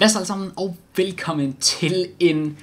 Lad os alle sammen, og velkommen til en,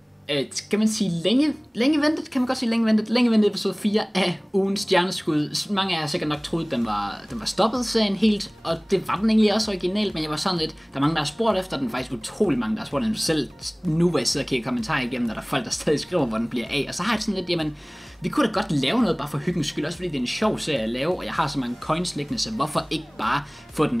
øh, kan man sige, længe, længe ventet, kan man godt sige længe ventet, længe ventet episode 4 af ugens stjerneskud. Mange af jer har sikkert nok troet, den var, den var stoppet serien helt, og det var den egentlig også originalt, men jeg var sådan lidt, der er mange, der har spurgt efter den, faktisk utrolig mange, der har spurgt den selv. Nu hvor jeg sidder og kigger kommentarer igennem, der er der folk, der stadig skriver, hvor den bliver af, og så har jeg sådan lidt, jamen, vi kunne da godt lave noget bare for hyggens skyld, også fordi det er en sjov serie at lave, og jeg har så mange coins liggende, så hvorfor ikke bare få den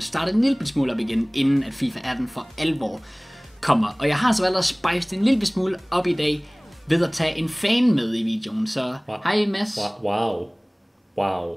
startet en lille smule op igen, inden at FIFA 18 for alvor kommer. Og jeg har så valgt at spice en lille smule op i dag, ved at tage en fan med i videoen. Så Wow. hej Mads. Wow. Wow.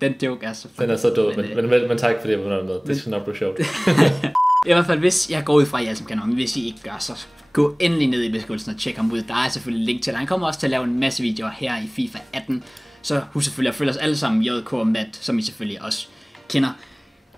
Den joke er så Den er så død, men, men, men, men tak fordi jeg var med. Det skal nok sjovt. I hvert fald, hvis jeg går ud fra, at I alle kan hvis I ikke gør, så gå endelig ned i beskrivelsen og tjek ham ud. Der er selvfølgelig link til det. Han kommer også til at lave en masse videoer her i FIFA 18. Så husk selvfølgelig at følge os alle sammen, JK og Matt, som I selvfølgelig også kender.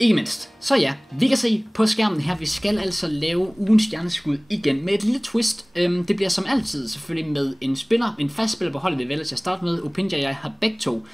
Ikke mindst. Så ja, vi kan se på skærmen her, vi skal altså lave ugens stjerneskud igen med et lille twist. Øhm, det bliver som altid selvfølgelig med en spiller, en fast spiller på holdet, vi vælger til at starte med. Opinja og jeg har begge to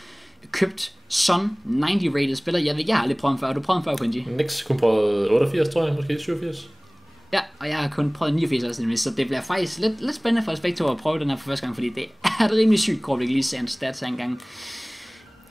købt Son 90 rated spiller. Jeg ved, jeg har aldrig prøvet ham før. Har du prøvet ham før, Opinji? Nix kun prøvet 88, tror jeg. Måske 87. Ja, og jeg har kun prøvet 89 også, nemlig, så det bliver faktisk lidt, lidt spændende for os begge to at prøve den her for første gang, fordi det er et rimelig sygt kort, vi kan lige se hans stats her engang.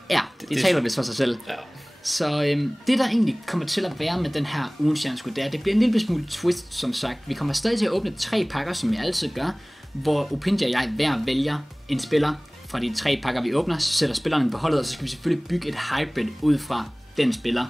Ja, det, det det- taler vist for sig selv. Ja. Så øhm, det der egentlig kommer til at være med den her ugens stjerneskud, det er, det bliver en lille smule twist, som sagt. Vi kommer stadig til at åbne tre pakker, som jeg altid gør, hvor Opinja og jeg hver vælger en spiller fra de tre pakker, vi åbner, så sætter spilleren på holdet, og så skal vi selvfølgelig bygge et hybrid ud fra den spiller,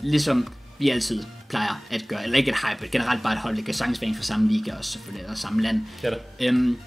ligesom vi altid plejer at gøre. Eller ikke et hybrid, generelt bare et hold, det kan sagtens være fra samme liga også selvfølgelig, eller samme land. Ja da. Øhm,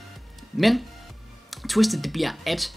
men twistet det bliver, at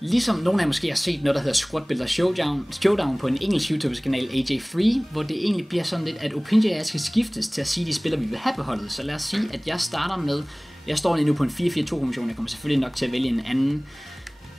ligesom nogle af jer måske har set noget, der hedder Squad Builder Showdown, Showdown på en engelsk YouTube-kanal, AJ3, hvor det egentlig bliver sådan lidt, at og jeg skal skiftes til at sige de spillere, vi vil have på holdet. Så lad os sige, at jeg starter med, jeg står lige nu på en 4-4-2-formation, jeg kommer selvfølgelig nok til at vælge en anden.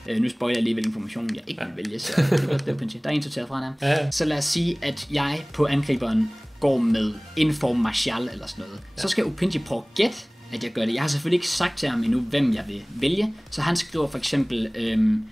Øh, nu spoiler jeg lige, hvilken formation jeg ikke vil vælge, så det godt, det Opinja. Der er en sorteret fra der. Ja. Så lad os sige, at jeg på angriberen går med Inform Martial eller sådan noget. Så skal Opinji prøve at gætte, at jeg gør det. Jeg har selvfølgelig ikke sagt til ham endnu, hvem jeg vil vælge. Så han skriver for eksempel, øhm,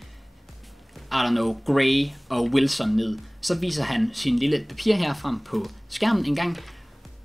I don't know, Gray og Wilson ned. Så viser han sin lille papir her frem på skærmen en gang.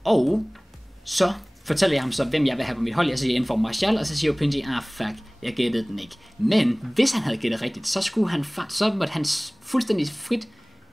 Og så fortæller jeg ham så, hvem jeg vil have på mit hold. Jeg siger Inform Martial, og så siger Opinji, ah fuck, jeg gættede den ikke. Men hvis han havde gættet rigtigt, så, skulle han, så måtte han fuldstændig frit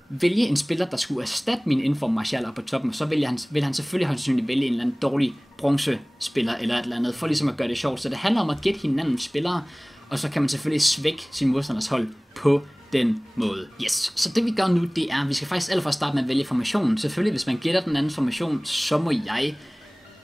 vælge en spiller, der skulle erstatte min Inform Martial op på toppen, så ville han, vil han selvfølgelig højst sandsynligt vælge en eller anden dårlig bronzespiller eller et eller andet, for ligesom at gøre det sjovt. Så det handler om at gætte hinandens spillere, og så kan man selvfølgelig svække sin modstanders hold på den måde. Yes. Så det vi gør nu, det er, vi skal faktisk allerførst starte med at vælge formationen. Selvfølgelig, hvis man gætter den anden formation, så må jeg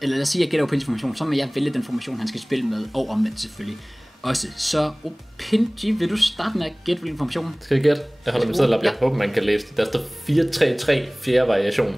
eller lad os sige, at jeg gætter Opinji formation, så må jeg vælge den formation, han skal spille med, og omvendt selvfølgelig også. Så Opinji, vil du starte med at gætte, hvilken formation? Skal jeg gætte? Jeg holder seddel op. Jeg Ja. håber, man kan læse det. Der står 4-3-3, fjerde variation.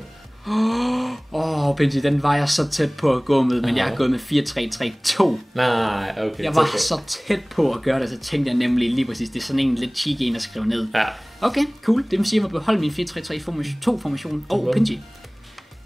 Åh, oh, Opinji, den var jeg så tæt på at gå med, men jeg er Aha. gået med 4-3-3-2. Nej, okay. Jeg var så tæt på at gøre det, så tænkte jeg nemlig lige præcis, det er sådan en lidt cheeky en at skrive ned. Ja. Okay, cool. Det vil sige, at jeg må beholde min 4-3-3-2 formation og Opinji.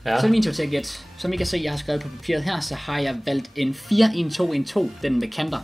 Ja. Så er min tur til at gætte. Som I kan se, jeg har skrevet på papiret her, så har jeg valgt en 4-1-2-1-2, den med kanter.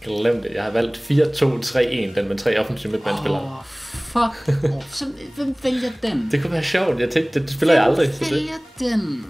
Glem det. Jeg har valgt 4-2-3-1, den med tre offensive midtbanespillere. Åh, oh, fuck off. Så hvem vælger den? Det kunne være sjovt. Jeg tænkte, det, det spiller jeg aldrig. Det. vælger den?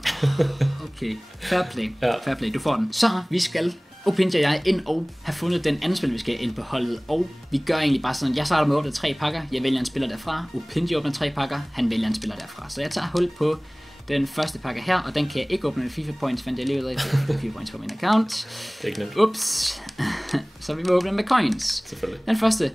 Okay, fair play. Ja. Fair play, du får den. Så vi skal, Opinja og jeg, ind og have fundet den anden spil, vi skal ind på holdet. Og vi gør egentlig bare sådan, jeg starter med at åbne tre pakker. Jeg vælger en spiller derfra. Opinja åbner tre pakker. Han vælger en spiller derfra. Så jeg tager hul på den første pakke her, og den kan jeg ikke åbne med FIFA points, lige af. Det er 4 points på min account. Det er ikke nemt. Ups. Så vi må åbne med coins. Selvfølgelig. Den første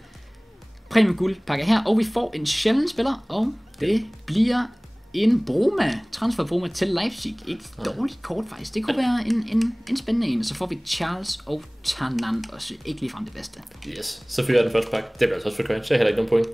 premium guld pakke her, og vi får en sjælden spiller, og det bliver en Broma, transfer Broma til Leipzig. Et dårligt kort faktisk. Det kunne være en, en, en spændende en. Så får vi Charles og Tanan også. Ikke ligefrem det bedste. Yes. Så fyrer jeg den første pakke. Det bliver altså også for coin, så jeg har heller ikke nogen point.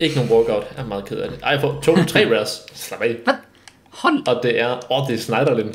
Ikke nogen walkout. Jeg er meget ked af det. Ej, jeg får to, tre rares. Slap af. Hvad? Hold Og det er, åh, oh, det er Snyderlin.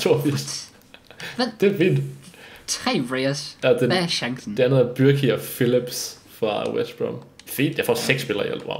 82. Hvad? Det er fint. tre rares. Ja, den, Hvad er chancen? det andet er Byrki og Phillips fra West Brom. Fint, jeg får seks spillere i alt, wow.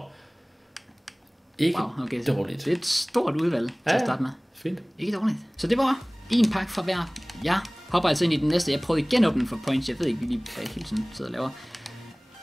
Ikke Wow, okay. Så dårligt. det er et stort udvalg til Ja, at ja. starte med. Fint. Ikke dårligt. Så det var en pakke fra hver. Jeg hopper altså ind i den næste. Jeg prøvede igen åbne for points. Jeg ved ikke, lige hvad jeg hele tiden sidder og laver.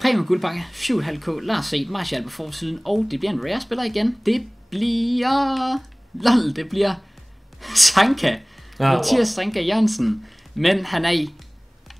Premium guldpakke, 7,5k, Lars se Marshall på forsiden, og det bliver en rare spiller igen. Det bliver... Lol, det bliver Sanka. Ah, Mathias Strenker Jørgensen. Men han er i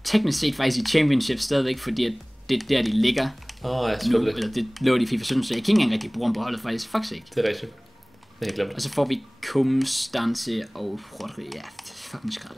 teknisk set faktisk i championship stadigvæk, fordi at det er der, de ligger Åh, oh, ja, nu, eller det lå de i FIFA 17, så jeg kan ikke engang rigtig bruge ham på holdet faktisk, faktisk ikke. Det er rigtigt. Det er helt glemt. Og så får vi Kumstanse og Rodri. Ja, det er fucking skrald.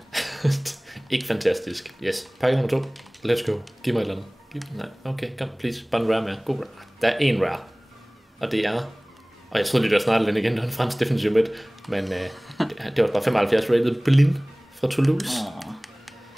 Ikke fantastisk. Yes. Pakke nummer to. Let's go. Giv mig et eller andet. Giv... Nej, okay, kom, please. Bare en rare med. God rare. Der er en rare. Og det er... Og jeg troede lige, det var snart den igen. Det var en fransk defensiv midt. Men øh, det, var bare 75 rated. Blind fra Toulouse. Åh,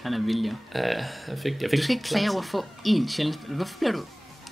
han er vild, jo. Uh, jeg fik, jeg fik, Du skal ikke klage over at få én sjældent spiller. Hvorfor bliver du...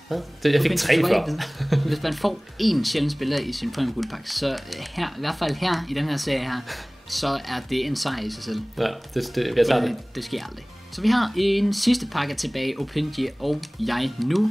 Hvad? Det, jeg fik tre Du ved, Hvis man får én sjældent spiller i sin Premier Guldpakke, så øh, her, i hvert fald her i den her serie her, så er det en sejr i sig selv. Ja, det, det, jeg tager det. det. sker aldrig. Så vi har en sidste pakke tilbage, Opinji og jeg nu.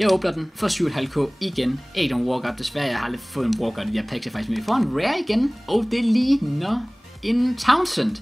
Jeg åbner den for 7,5k igen. Adon Walker, desværre jeg har aldrig fået en Walker, det der packs jeg faktisk med. Vi får en rare igen, og det ligner en Townsend.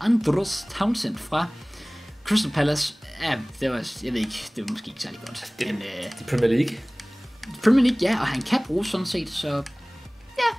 Andros Townsend fra Crystal Palace. Ja, det var, jeg ved ikke, det var måske ikke særlig godt. Det- Men øh, Det er Premier League. Premier League, ja, og han kan bruge sådan set, så ja,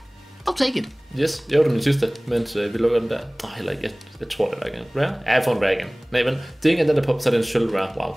I'll take it. Yes, jeg var det min sidste, mens øh, vi lukker den der. Nej, heller ikke. Jeg, jeg tror, det var igen. Rare? Ja, jeg får en rare igen. Nej, men det er ikke den, der popper, så er det en sølv rare. Wow.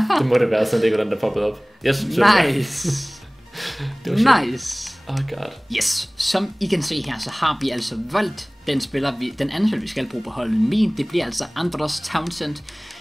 det må det være, sådan det ikke var den, der poppede op. Yes. Nice. Det var nice. Oh god. Yes, som I kan se her, så har vi altså valgt den spiller, vi, den anden spiller, vi skal bruge på holdet. Min, det bliver altså Andros Townsend.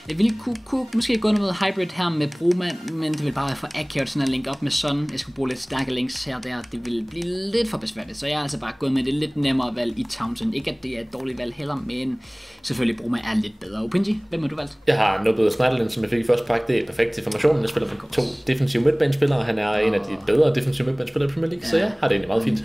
Jeg ville kunne, kunne måske gå noget hybrid her med Bruma, men det vil bare være for akavet sådan at linke op med Son. Jeg skulle bruge lidt stærke links her og der. Det vil blive lidt for besværligt, så jeg er altså bare gået med det lidt nemmere valg i Townsend. Ikke at det er et dårligt valg heller, men selvfølgelig Bruma er lidt bedre. Opinji, hvem har du valgt? Jeg har nubbet Schneiderlin, som jeg fik i første pakke. Det er perfekt til formationen. Jeg spiller med to defensive midtbanespillere. Han er en af de bedre defensive midtbanespillere i Premier League, så Ja. jeg har det egentlig meget fint.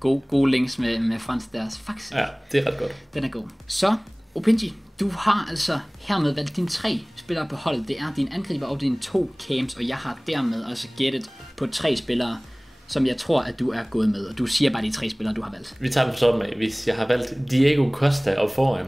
Gode, gode links med, med Frans der. Faktisk. ja, det er ret godt. Den er god. Så, Opinji, du har altså hermed valgt dine tre spillere på holdet. Det er din angriber og dine to camps, og jeg har dermed altså gættet på tre spillere, som jeg tror, at du er gået med. Og du siger bare de tre spillere, du har valgt. Vi tager dem sådan med. Hvis jeg har valgt Diego Costa op foran,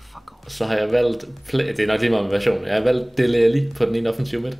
Fuck off. så har jeg valgt... Det er nok lige meget med version. Jeg har valgt Dele Alli på den ene offensive midt.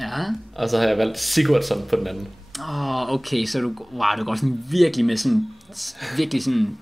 Ja. Og så har jeg valgt Sigurdsson på den anden. Åh, oh, okay, så du, wow, du går sådan virkelig med sådan, virkelig sådan,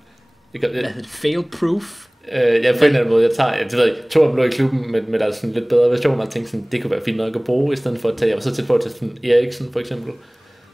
Det gør, hvad jeg, hedder det, fail proof. Øh, jeg på en eller anden måde, jeg tager, jeg, det ved ikke, to af dem lå i klubben med, med der sådan lidt bedre versioner, og tænkte sådan, det kunne være fint nok at bruge, i stedet for at tage, jeg var så tæt på at tage sådan Eriksen for eksempel.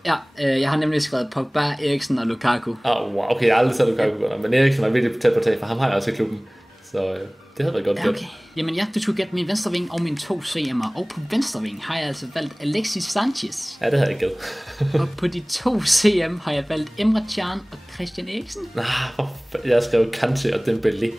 Ja, øh, jeg har nemlig skrevet Pogba, Eriksen og Lukaku. Ah, wow, okay, jeg har aldrig taget Lukaku godt men Eriksen var virkelig tæt på at tage, for ham har jeg også i klubben. Så øh, det havde været godt Ja, okay. Jamen ja, du skulle gætte min venstre ving og mine to CM'er. Og på venstre ving har jeg altså valgt Alexis Sanchez. Ja, det havde jeg ikke og på de to CM har jeg valgt Emre Can og Christian Eriksen. Nah, hvor fa- jeg skrev Kante og Dembélé.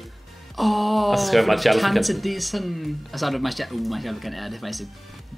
Åh, Og så jeg Martial på Kante, kanten. det er sådan... Og så har du Martial... Uh, Martial på kanten, ja, det er faktisk et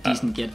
decent gæt.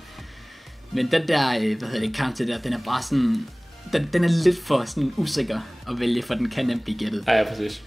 Men den der, øh, hvad hedder det, Kante der, den er bare sådan... Den, den er lidt for sådan usikker at vælge, for den kan nemt blive gættet. Ja, ja, præcis.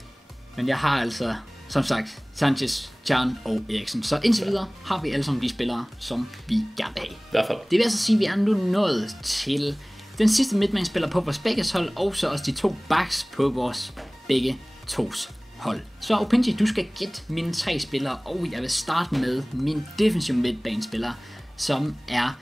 Men jeg har altså, som sagt, Sanchez, Can og Eriksen. Så indtil videre har vi alle sammen de spillere, som vi gerne vil have. I hvert fald. Det vil altså sige, at vi er nu nået til den sidste midtbanespiller på vores begge hold, og så også de to backs på vores begge tos hold. Så Opinji, du skal gætte mine tre spillere, og jeg vil starte med min defensive midtbanespiller, som er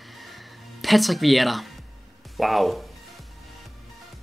Patrick Vieira. Wow.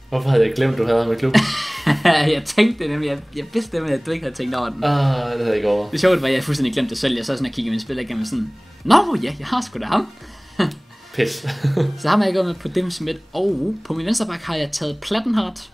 Hvorfor havde jeg glemt, du havde ham i klubben? jeg tænkte nemlig, jeg, jeg vidste nemlig, at du ikke havde tænkt over den. ah, det havde jeg ikke over. Det sjove var, at jeg fuldstændig glemte det selv. Jeg så sådan og kiggede mine spillere igennem sådan, Nå ja, jeg har sgu da ham. Pis. Så ham er jeg gået med på dem midt, og på min venstre back har jeg taget Plattenhardt,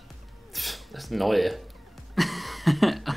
Nå ja.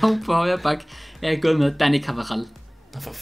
Og på højre back er jeg gået med Danny Cavaral.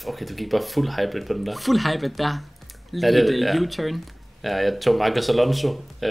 Okay, du gik bare fuld hybrid på den der. Fuld hybrid der. Lige Ja, det et det, øh, ja. U-turn. Ja, jeg tog Marcos Alonso, øh,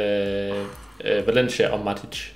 øh, Valencia og Matic.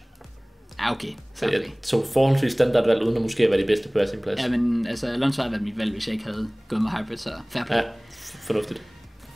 Ja, okay. Så Så jeg okay. tog forholdsvis standardvalg, uden at måske være de bedste på hver sin plads. Ja, men altså, Alonso har været mit valg, hvis jeg ikke havde gået med hybrid, så fair play. Ja, fornuftigt.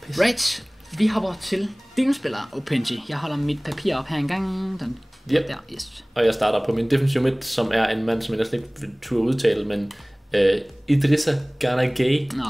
Pis. Right, vi hopper til din spiller, Opinji. Jeg holder mit papir op her en gang. Den Yep. der, yes. Og jeg starter på min defensive midt, som er en mand, som jeg næsten ikke turde udtale, men øh, Idrissa Gana Gay. Nå,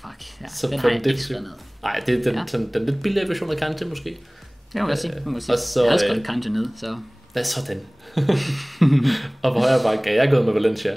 fuck. Ja, Så den har jeg ikke defensiv- skrevet ned. Nej, det er den, Ja. ja. sådan, den lidt billigere version af Kante måske. Det må jeg sige. Det må jeg sige. og så, jeg har øh, skrevet Kante ned, så... Hvad så den? og på højre bakke er jeg gået med Valencia,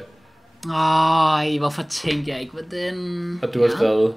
Ej, hvorfor tænkte jeg ikke på den? og du har skrevet...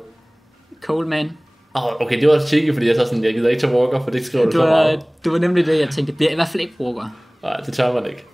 Coleman. Oh, okay, det var cheeky, fordi jeg så sådan, jeg gider ikke til Walker, for det skriver du Du for var, meget. det var nemlig det, jeg tænkte. Det er i hvert fald ikke Walker. Nej, det tør man ikke.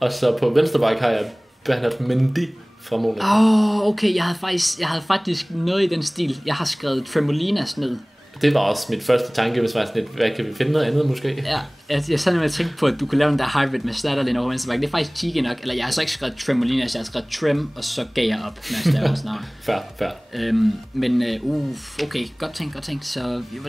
Og så på venstre bakke har jeg Bernard Mendy fra Monaco. Åh, oh, okay, jeg havde, faktisk, jeg havde faktisk noget i den stil. Jeg har skrevet Tremolinas ned. Det var også mit første tanke, hvis man var sådan lidt, hvad kan vi finde noget andet måske? Ja, jeg, jeg sad nemlig og tænkte på, at du kunne lave den der hybrid med Slatterlin over venstre back. Det er faktisk cheeky nok. Eller jeg har så ikke skrevet Tremolinas, jeg har skrevet Trem, og så gav jeg op, når jeg hans navn. Før, før. Øhm, men uh, okay, godt tænkt, godt tænkt. Så vi var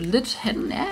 lidt hen, ja,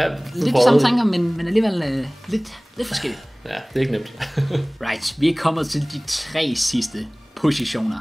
Ja, lidt prøvede- samme tanker, men, men alligevel uh, lidt, lidt forskelligt. Ja, det er ikke nemt. Right, vi er kommet til de tre sidste positioner.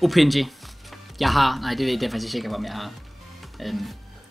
Opinji. Jeg har, nej det, ved- er jeg faktisk ikke om jeg har. Øhm,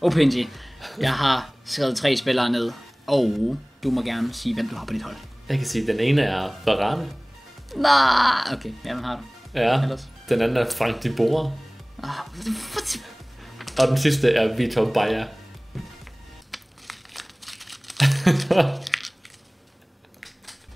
Opinji. Jeg har skrevet tre spillere ned, og du må gerne sige, hvem du har på dit hold. Jeg kan sige, at den ene er Varane. Nej, okay, ja, hvem har du? Ja, Ellers? den anden er Frank de Boer. Ah, what? Og den sidste er Vitor Bayer.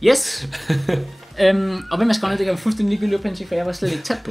Yes! øhm, og hvem jeg skrev ned, det kan fuldstændig ligegyldigt Opinji, for jeg var slet ikke tæt på.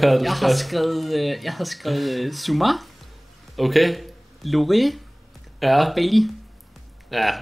Hvad Jeg har skrevet? øh, jeg har skrevet øh, Zuma, Okay. Loré, Ja. Bailey. Ja.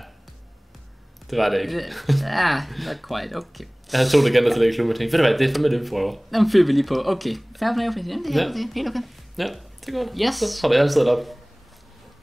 Det var det ikke. Ja, not quite, okay. Jeg havde to, der gerne til at klubbe og tænkte, ved du hvad, det er fandme det, vi prøver. Den fyrer vi lige på. Okay. Færre play. Jamen, det er, Ja. ja. det er helt okay. Ja, det går. Yes. Så har det altid op.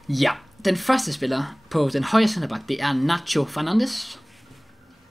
Ja, den første spiller på den højre centerback, det er Nacho Fernandes.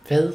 Hvad?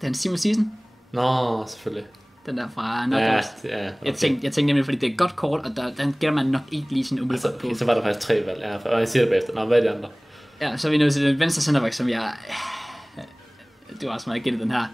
Den Simon Season. Nå, selvfølgelig. Den der fra Ja, Knockouts. det er, okay. Jeg, tænkte, jeg tænkte nemlig, fordi det er et godt kort, og der, den gætter man nok ikke lige sådan umiddelbart på. Altså, så var der faktisk tre valg. Ja, og jeg siger det bagefter. Nå, hvad er de andre? Ja, så er vi nået til den venstre centerback, som jeg... Det var også meget gættet den her.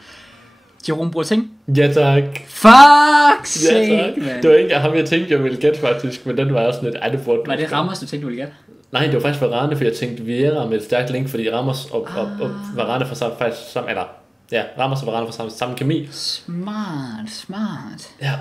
Jerome Boateng. Ja, tak. Fuck Ja, sake, tak. man. Det var ikke ham, jeg tænkte, jeg ville gætte faktisk, men den var også lidt, ej, det burde Var det. Ramos, du tænkte, du ville gætte? Nej, det var faktisk Varane, for jeg tænkte Vieira med et stærkt link, fordi Ramos og, og, og Ah. Varane får samme, faktisk samme, eller, ja, Ramos og Varane får samme, samme kemi. Smart, smart. Ja.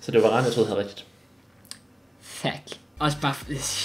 Så det var Varane, jeg troede havde rigtigt. Fuck. Også bare,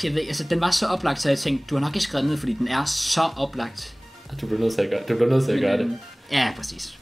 jeg ved, altså den var så oplagt, så jeg tænkte, du har nok ikke skrevet ned, fordi den er så oplagt. Du blev nødt til at gøre, du blev nødt til at gøre det. Ja, præcis.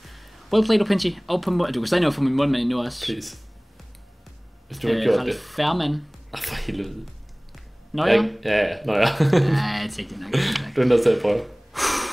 Well played, Opinji. Og på mål. Du kan stadig nå få min målmand endnu også. Please. Hvis du har Øh, gjort Ralf det. Færman. Ah, for helvede. Nå Ja, ja. ja, ja. Ja, jeg tænkte nok. du er nødt til at prøve.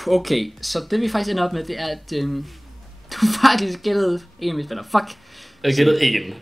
Okay, så det vi faktisk ender op med, det er, at øhm, du faktisk gættede en af mine spillere. Fuck. Jeg gættede en.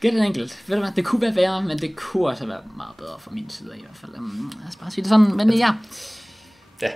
Gæt en enkelt. Ved du hvad, det kunne være værre, men det kunne også været meget bedre fra min side i hvert fald. Um, lad os bare sige det sådan. Men ja, Ja.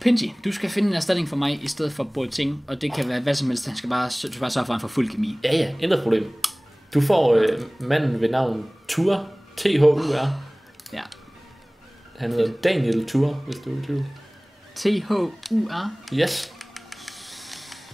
Pinji, du skal finde en erstatning for mig i stedet for Boateng, og det kan være hvad som helst. Han skal bare, du skal bare sørge for, at han får fuld kemi. Ja, ja, intet problem. Du får øh, manden ved navn Tur, T-H-U-R. Ja. Han hedder Daniel Tur, hvis du er i tvivl. T-H-U-R. Yes.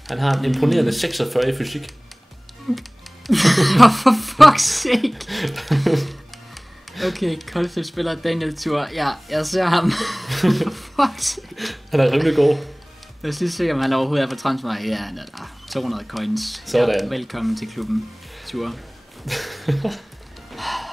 Han har en imponerende 46 i fysik. For fuck's sake. Okay, Koldfeldt spiller Daniel Tur. Ja, jeg ser ham. Sake. Han er rimelig god. Jeg er lige sikker, om han overhovedet er for transfer. Ja, han er der. 200 coins. Sådan. Ja, velkommen til klubben. Tur.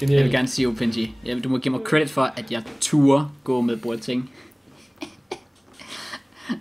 Jeg vil Genial. gerne sige, ja, du må give mig credit for, at jeg turde gå med Boateng.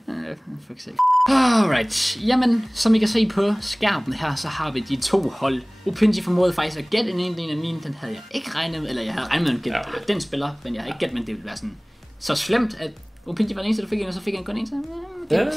Øh, fuck sake. Alright, jamen, som I kan se på skærmen her, så har vi de to hold. Opinji formåede faktisk at gætte en en af mine, den havde jeg ikke regnet med, eller jeg havde regnet med at gætte Ja. den spiller, men jeg havde ikke gættet, men det ville være sådan så slemt, at Opinji var den eneste, der fik en, og så fik han kun en, så okay. Ja.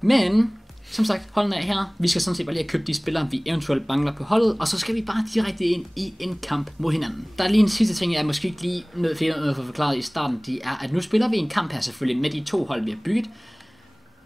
Men, som sagt, holdene er her. Vi skal sådan set bare lige have købt de spillere, vi eventuelt mangler på holdet, og så skal vi bare direkte ind i en kamp mod hinanden. Der er lige en sidste ting, jeg måske ikke lige nødt til at få forklaret i starten, det er, at nu spiller vi en kamp her selvfølgelig med de to hold, vi har bygget,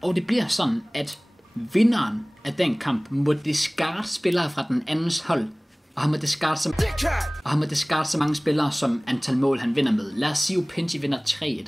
og det bliver sådan, at vinderen af den kamp må discard spillere fra den andens hold, og han må discard så, og han må discard så mange spillere, som antal mål han vinder med. Lad os sige, at Pinji vinder 3-1,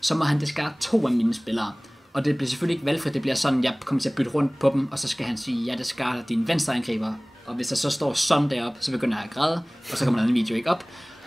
så må han discard to af mine spillere. Og det bliver selvfølgelig ikke valgfrit, det bliver sådan, jeg kommer til at bytte rundt på dem, og så skal han sige, jeg discarder din venstre angriber. Og hvis der så står sådan deroppe, så begynder jeg at græde, og så kommer der en video ikke op.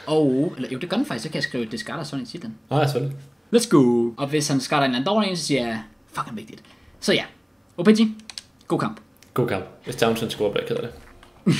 Og, eller jo, det gør den faktisk, så kan jeg skrive discarder sådan i titlen. Nej, selvfølgelig. Let's go. Og hvis han discarder en eller anden dårlig så siger jeg, fucking vigtigt. Så ja, Opinji, god kamp. God kamp. Hvis Townsend scorer, bliver jeg ked af det.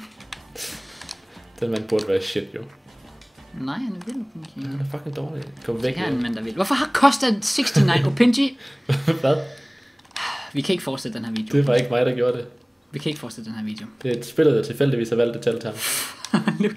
Den mand burde være shit, jo. Nej, han er vild, Opinji. Han er fucking dårlig. Kom væk. Ja, mand, der vil. Hvorfor har Costa 69 Opinji? Hvad? Vi kan ikke fortsætte den her video. Det var ikke mig, der gjorde det. Vi kan ikke fortsætte den her video. Det er et spillet, jeg tilfældigvis har valgt at tælle til ham. Look.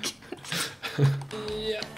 Nå,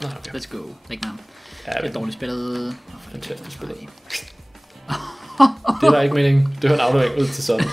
okay. Let's go. Læg navn. Ja, Det er dårligt spillet. fantastisk spillet. Det var ikke meningen. Det var en aflevering ud til sådan.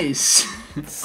Nice.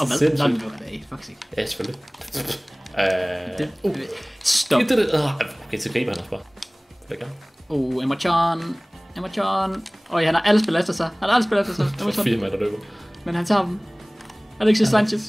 Og hvad? Nå, det lukker det. Fuck sig. Ja, selvfølgelig. Øh, Det, uh, Stop. det, det, uh, okay, så griber han også bare. Det kan. Oh, Emma Chan. Emma Chan. Øj, han har alle spil efter sig. Han har alle spil efter sig. Emma Chan. fire meter løber. Men han tager dem. Alexis Sanchez.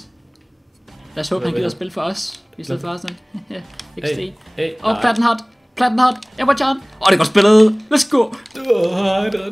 Lad os håbe, Hvad han gider spille for os. I stedet for Arsenal. Ja, XD. Hey, hey, Og. Plattenhardt. Plattenhardt. Emma Chan. Åh, det er godt spillet. Let's go.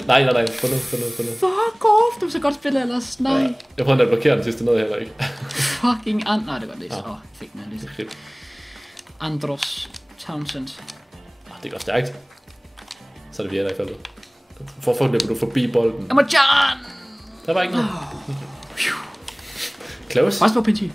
Nej, nej, nej, få nu, få nu, få nu. Fuck off. Du er så godt spillet ellers. Nej. Jeg prøvede at blokere den sidste ned heller ikke. Fucking and... Nej, det var det. Ah. Åh, oh, fik den lige. Fedt. Andros Townsend. Ah, Det går stærkt. Så er det Vieira i feltet. Hvorfor løber du forbi bolden? Emma. Der var ikke noget. Close. Også på Pinchi.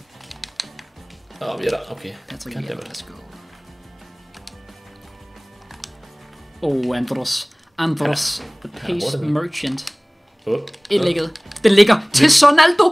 Åh, oh, Vieira, okay. That's Kan okay. det være. Let's go. Oh, Andros. Andros. The Pace det? Merchant. Oh. Indlægget. Den ligger til Sonaldo.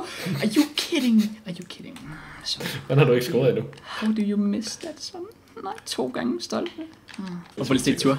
Are you kidding? Are you kidding? So, Hvordan har du ikke scoret endnu? how do you miss that son? Nej, to gange stolpe. Mm. Få lidt stik tur.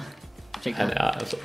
Han det. er altså...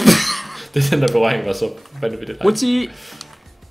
det er den der berøring var så vanvittigt. Ej, Woodsy.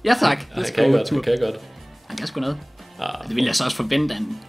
Ja tak. Han Let's kan go. godt, han kan godt. Han kan sgu noget. Ah, Det vil jeg så også forvente af en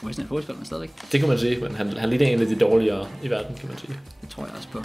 professionel fodboldspiller, men stadigvæk. det kan man sige, men han, han ligner en af de dårligere i verden, kan man sige. Det tror jeg også på.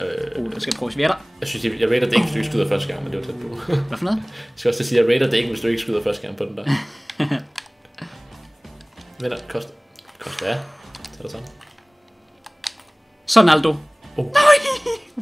Øh, Uh, du skal prøve svætter. jeg synes, jeg, jeg rater det ikke, hvis du ikke skyder første gang, men det var tæt på. Hvad for noget? Jeg skal også sige, at jeg rater det ikke, hvis du ikke skyder første gang på den der. Venter, koster. Koster ja. Tag det sammen. Sonaldo. Oh. Nej!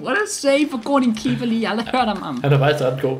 What a save for Gordon Keeper lige. Jeg har aldrig hørt om ham. Han er faktisk ret god.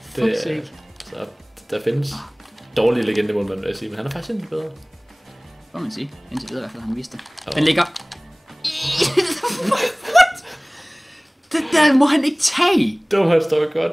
Fuck er- sake. Så der findes dårlige legendemålmænd, vil jeg sige, men han er faktisk endelig bedre. Hvad må man sige? Indtil videre i hvert fald, han viste det. Åh. Den ligger... What? Det der må han ikke tage. Dum, han står godt.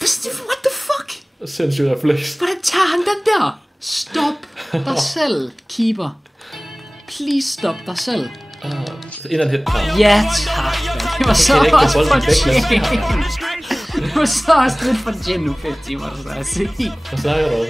What the fuck? Sindssygt refleks. Hvordan tager han den der? Stop dig selv, keeper. Please stop dig selv. Uh, ind og hit. Ah. Ja, tak. Det var så også fortjent. Det så også lidt fortjent nu, 5 timer, så at sige. Hvad snakker du om?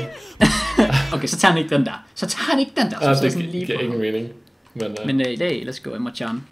Okay, så tager han ikke den der. Så tager han ikke den der. Så Ah, det lige giver på. ingen mening. Men, uh, Men uh, i dag, let's go, Emma Chan.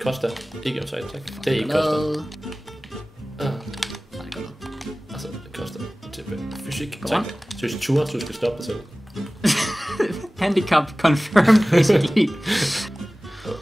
Costa. Ikke offside, tak. Det er ikke Costa. Lavet- Ah, Nej, det går noget. altså, Costa. Til fysik. Kom Tak. hvis du turer, så du skal stoppe dig selv. Handicap confirmed, basically.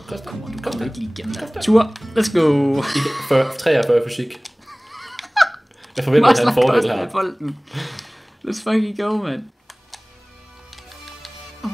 Costa. Kom on, du kommer ikke lige igennem der. Tur, let's go. Ikke 40, 43 fysik. Jeg forventer, at han fordel her. bolden. Let's fucking go, man. Oh.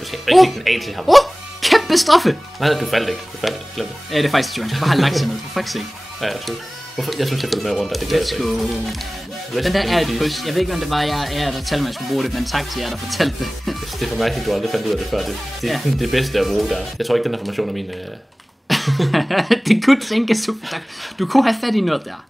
Du skal ikke lægge den af til ham. oh, kæmpe straffe. Nej, du faldt ikke. Du faldt ikke. Glem det. Ja, det er faktisk Johan. Bare have lagt sig ned, for fuck's sake. Ja, jeg synes. Hvorfor? Jeg synes, jeg følger med rundt der. Det gør Let's go. ikke. Den der er et push. Jeg ved ikke, om det var jeg, jeg der talte mig, at jeg skulle bruge det, men tak til jer, der fortalte det. Det er for mærkeligt, du aldrig fandt ud af det før. Det, det, Ja. ja. det bedste at bruge der. Jeg tror ikke, den her formation er min... Øh... det kunne tænkes, du, der, du kunne have fat i noget der.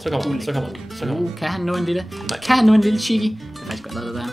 Så kommer den, så kommer den, så kommer den. Uh, kan han nå en lille? Nej. Kan han nå en lille cheeky? Det er faktisk godt lavet det der.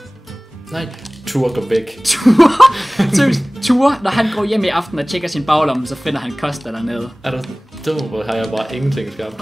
Nej, tur går væk. Ture, Ture, når han går hjem i aften og tjekker sin baglomme, så finder han Costa dernede. Er du dum, hvor har jeg bare ingenting skabt.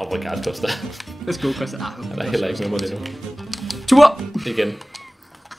Åh, hvor koster. Let's go, Costa. Ah, Han er heller ikke med mig lige nu. Ture! Igen.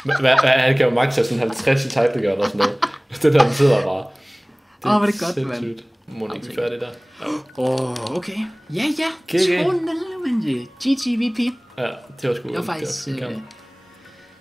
Hvad, hvad, han kan jo max have sådan 50 i tiebreaker eller sådan noget. Det der, den sidder bare. Åh, hvor er det godt, mand. Må ikke blive færdig der. Åh, oh, okay. Ja, ja. GG. 2-0, men GGVP. Ja, det var sgu... Det var faktisk... det var- Øh,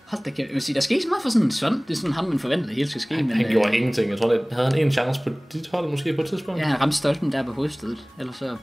hold da kæft. Jeg vil sige, der sker ikke så meget for sådan en sådan. Det er sådan ham, man forventer, det hele skal ske. men, Han øh, gjorde ingenting. Jeg tror, at havde han en chance på dit hold måske på et tidspunkt? Ja, han ramte stolpen der på hovedstødet. Ellers så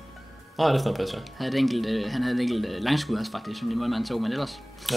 Nej, det er snart passer. havde det enkelt, øh, han havde et enkelt øh, langskud også faktisk, som de målmand tog, men ellers Ja,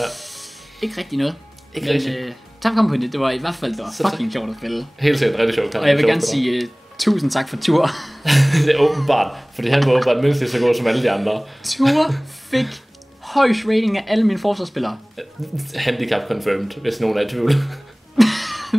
ikke rigtig noget. Ikke men, rigtigt. Øh, tak for det. Det var i hvert fald det var Så fucking sjovt at spille. Helt sikkert rigtig sjovt. Og jeg vil gerne sige øh, tusind tak for tur. det er åbenbart, fordi han var åbenbart mindst lige så god som alle de andre. Tur fik højst rating af alle mine forsvarsspillere. Handicap confirmed, hvis nogen er i tvivl.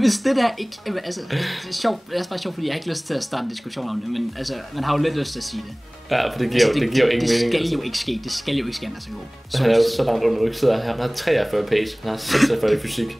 Hvis det der ikke... Altså, det er sjovt, det er bare sjovt, fordi jeg har ikke lyst til at starte en diskussion om det, men altså, man har jo lidt lyst til at sige det. Ja, for det giver, altså, jo, det giver jo ingen det mening. skal jo ikke ske. Det skal jo ikke ske, han er så god. Så, Han er jo så langt under, sidder her. Han har 43 pace, han har 46 i fysik.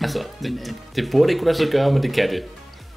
Altså, det, men, øh, det burde ikke kunne lade sig gøre, men det kan det.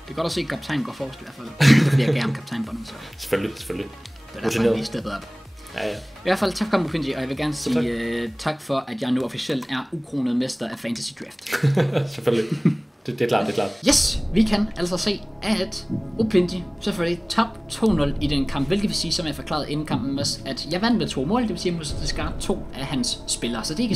det er godt at se, at kaptajnen går forrest i hvert fald. Det er fordi, jeg gav ham kaptajn på nu, så Selvfølgelig, selvfølgelig. det er derfor, han lige steppet op. Ja, ja. I hvert fald tak for kampen, Finji, og jeg vil gerne tak. sige uh, tak for, at jeg nu officielt er ukronet mester af Fantasy Draft. selvfølgelig. Det, det er klart, det er klart. Yes, vi kan altså se, at Opinji selvfølgelig top 2-0 i den kamp, hvilket vil sige, som jeg forklarede inden kampen også, at jeg vandt med to mål, det vil sige, at jeg skal to af hans spillere. Så det I kan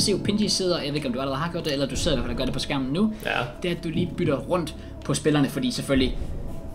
se, Opinji sidder, jeg ved ikke om du allerede har gjort det, eller du sidder i hvert fald og gør det på skærmen nu, Ja. det er, at du lige bytter rundt på spillerne, fordi selvfølgelig,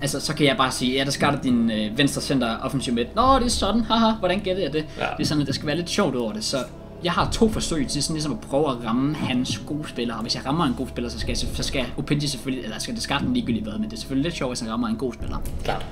altså så kan jeg bare sige, ja, der starter din øh, venstre center offensiv midt. Nå, det er sådan, haha, hvordan gætter jeg det? Ja. Det er sådan, at der skal være lidt sjovt over det, så jeg har to forsøg til sådan ligesom at prøve at ramme hans gode spiller, og hvis jeg rammer en god spiller, så skal, så skal Opinji selvfølgelig, eller skal det skarte ligegyldigt hvad, men det er selvfølgelig lidt sjovt, hvis jeg rammer en god spiller. Klart.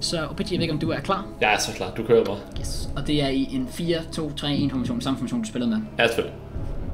Så Opinji, jeg ved ikke, om du er klar? Jeg er så klar. Du kører bare. Yes. Og det er i en 4-2-3-1 formation, samme formation, du spillede med. Ja, selvfølgelig.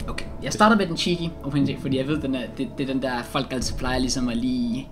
Okay. Jeg starter med den cheeky Opinji, fordi jeg ved, den er, det, det er den der, folk altid plejer ligesom at lige,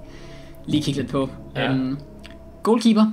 lige kigge lidt på. Ja. Øhm, goalkeeper.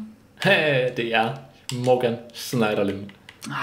Hey, det er Morgan Schneiderlin. Ah,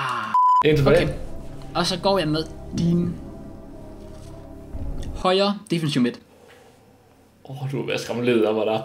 En tilbage. okay. Og så går jeg med din højre defensive midt. Åh, oh, du er ved at skræmme livet af mig der.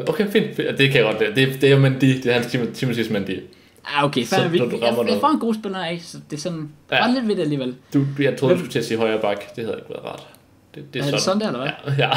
Uh, okay, fint. Det kan jeg godt. Det, det er jo Mendy. Det er hans Tim- Timothy's Mendy. Ah, okay, Så. Vi, du jeg, jeg, får en god spiller af, så det er sådan, ja. bare lidt ved det alligevel. Du, jeg troede, du skulle til at sige højre bak. Det havde ikke været rart. Det, det Er det sådan der, eller hvad? Ja. ja.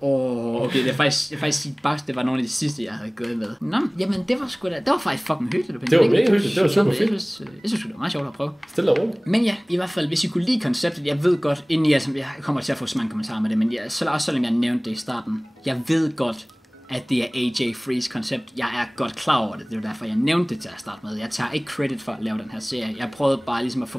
Oh, okay, det er faktisk, jeg faktisk Bucks, det var nogle af de sidste, jeg havde gået med. Nå, jamen det var sgu da, det var faktisk fucking hyggeligt. Det var Jeg mega hyggeligt, det var super jeg fedt. synes, jeg synes, det var meget sjovt at prøve. Stille og roligt. Men ja, i hvert fald, hvis I kunne lide konceptet, jeg ved godt, inden jeg, jeg kommer til at få så mange kommentarer med det, men jeg, så også selvom jeg nævnte det i starten, jeg ved godt, at det er AJ Freeze koncept. Jeg er godt klar over det. Det er derfor, jeg nævnte det til at starte med. Jeg tager ikke credit for at lave den her serie. Jeg prøvede bare ligesom at få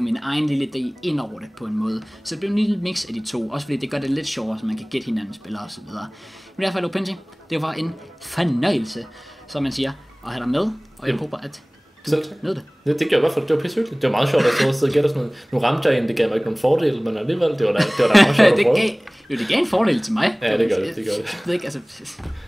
min egen lille idé ind over det på en måde. Så det blev en lille mix af de to. Også fordi det gør det lidt sjovere, så man kan gætte hinandens spillere og så videre. Men i hvert fald, Opinji, det var en fornøjelse, som man siger, at have dig med. Og jeg håber, at tak. nød det. Det, det gjorde i hvert fald, det var pisse hyggeligt. Det var meget sjovt at stå og sidde og gætte sådan noget. Nu ramte jeg en, det gav mig ikke nogen fordel, men alligevel, det var da, det var da meget sjovt at det prøve. gav, jo, det gav en fordel til mig. Ja, det gør det, det gør det. Jeg ved ikke, altså,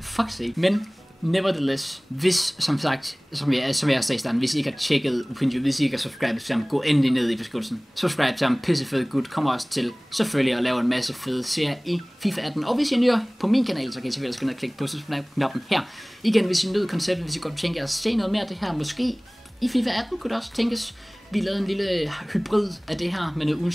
fuck sake. Men, nevertheless, hvis, som sagt, som jeg, som jeg sagde i starten, hvis I ikke har tjekket Opinjo, hvis I ikke har subscribet til ham, gå endelig ned i beskrivelsen. Subscribe til ham, pissefed gut, kommer også til selvfølgelig at lave en masse fede serier i FIFA 18. Og hvis I er nye på min kanal, så kan I selvfølgelig gå ned og klikke på subscribe-knappen her. Igen, hvis I nød konceptet, hvis I godt tænker at se noget mere af det her, måske i FIFA 18 kunne det også tænkes, vi lavede en lille hybrid af det her med noget ugens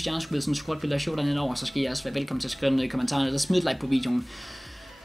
stjerneskud, sådan en squad builder showdown over, så skal I også være velkommen til at skrive noget i kommentarerne, eller smid like på videoen.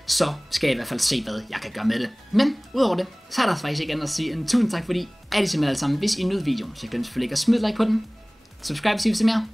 Så skal I i hvert fald se, hvad jeg kan gøre med det. Men udover det, så er der altså faktisk ikke andet at sige end tusind tak, fordi er I simpelthen alle sammen. Hvis I nød videoen, så glem selvfølgelig ikke at smide like på den. Subscribe, hvis I vil se mere.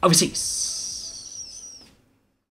Og vi ses.